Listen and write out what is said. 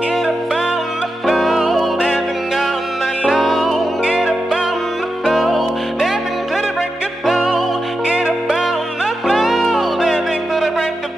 Get up.